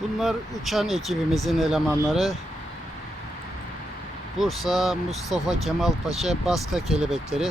Bunlar uçan ekibimizin elemanları. Bursa Mustafa Kemal Paşa Baska kelebekleri.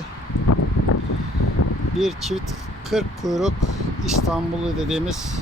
Bir çift 40 kuyruk İstanbul'u dediğimiz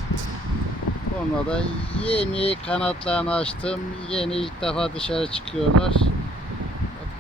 Onunla da yeni kanatlarını açtım. Yeni ilk defa dışarı çıkıyorlar.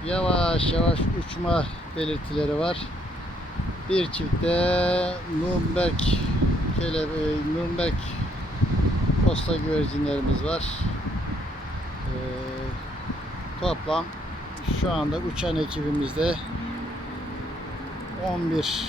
Yavaş yavaş uçma belirtileri var. Bir çiftte Nürnberg kelebeği, Nürnberg posta güvercinlerimiz var. Ee, toplam şu anda uçan ekibimizde 11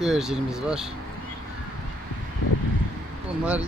güvercinimiz var. Bunlar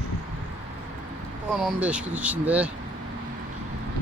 10-15 gün içinde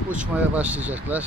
uçmaya başlayacaklar.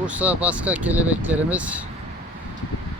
Bursa Baska kelebeklerimiz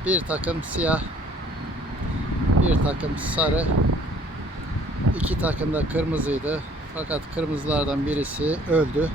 bir takım siyah, bir takım sarı, iki takım da kırmızıydı. Fakat kırmızılardan birisi öldü.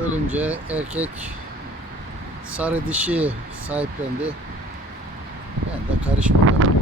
Ölünce erkek sarı dişi sahiplendi. Ben de karışmadım.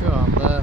Şu anda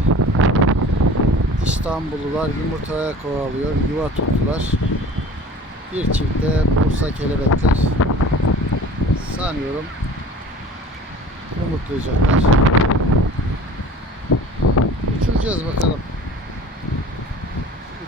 İstanbullular yumurtaya kovalıyor, yuva tuttular. Bir çifte Bursa kelebekler. Sanıyorum yumurtlayacaklar. Uçuracağız bakalım.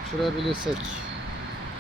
Uçurabilirsek.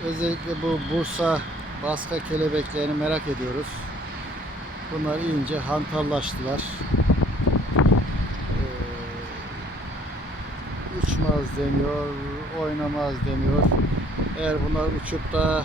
Özellikle bu Bursa Baska kelebeklerini merak ediyoruz. Bunlar iyice hantallaştılar. Ee, uçmaz deniyor, oynamaz deniyor. Eğer bunlar uçup da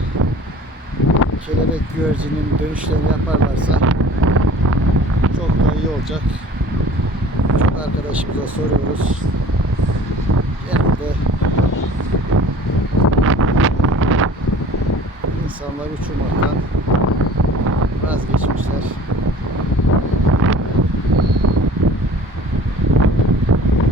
kelebek güvercinin dönüşlerini yaparlarsa çok da iyi olacak. Çok arkadaşımıza soruyoruz. Genelde insanlar uçurmaktan vazgeçmişler.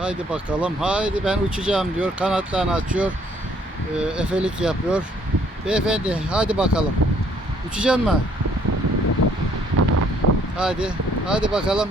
Haydi bakalım. Haydi ben uçacağım diyor. Kanatlarını açıyor. Ee, efelik yapıyor. Beyefendi hadi bakalım. Uçacaksın mı? Haydi. Hadi bakalım.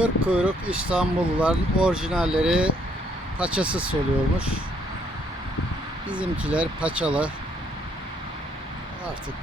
Kırk kuyruk İstanbulluların orijinalleri paçasız soluyormuş. Bizimkiler paçalı. Artık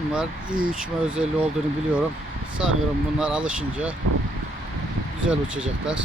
bunlar iyi uçma özelliği olduğunu biliyorum. Sanıyorum bunlar alışınca güzel uçacaklar.